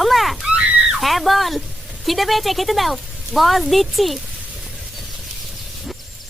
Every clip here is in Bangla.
ওমা! হ্যাঁ বল। খিদে পেয়েছে খেতে দাও। বস দিচ্ছি।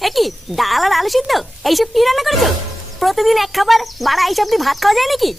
এ কি ডাল আর আলু সিদ্ধ? এইসব কি রান্না করেছ? প্রতিদিন এক খাবার বাড়া এইসব দিয়ে ভাত খাওয়া যায় নাকি?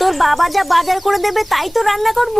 তোর বাবা যা বাজার করে দেবে তাই তো রান্না করব।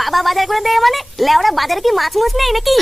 বাবা বাজার করে দেবে মানে? লেওরা বাজারে কি মাছ মুছ নেই নাকি?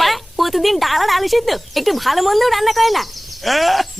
বা প্রতিদিন ডাল আর আলু সিদ্ধ। একটু ভালো মন্দও রান্না করে না।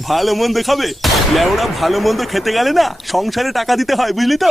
ভালো মন্দ খাবে? লেওরা ভালো মন্দ খেতে গেলে না সংসারে টাকা দিতে হয় বুঝলি তো?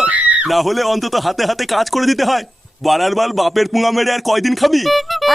না হলে অন্তত হাতে হাতে কাজ করে দিতে হয়। বাড়ার বাল বাপের পুঙা মেরে আর কয়দিন খাবি?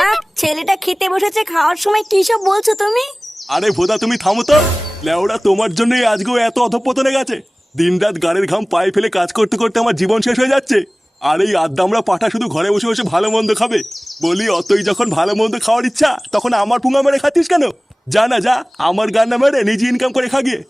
আহ, ছেলেটা খেতে বসেছে খাওয়ার সময় কি সব বলছো তুমি? আরে ভোদা তুমি থামো তো। লেওরা তোমার জন্যই আজকেও এত অধপতনে গেছে। দিনরাত গাড়ির ঘাম পায়ে ফেলে কাজ করতে করতে আমার জীবন শেষ হয়ে যাচ্ছে। আর এই আদ্দামরা পাঠা শুধু ঘরে বসে বসে ভালো মন্দ খাবে। বলি অতই যখন ভালো মন্দ খাওয়ার ইচ্ছা তখন আমার পুঙা মেরে খাচ্ছিস কেন? যা না যা আমার গান না মেরে নিজে ইনকাম করে খা গিয়ে।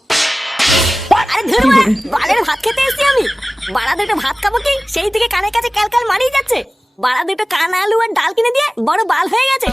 আরে ধরো বালের ভাত খেতে এসেছি আমি। বাড়া দুটো ভাত খাব কি? সেই থেকে কানের কাছে ক্যালকাল মারিয়ে যাচ্ছে। বাড়া দুটো কান আলু আর ডাল কিনে দিয়ে বড় বাল হয়ে গেছে।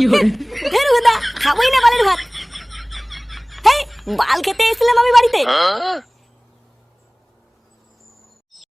ধের হুদা খাবোই না বালের ভাত। হেই বাল খেতে এসেছিলাম আমি বাড়িতে।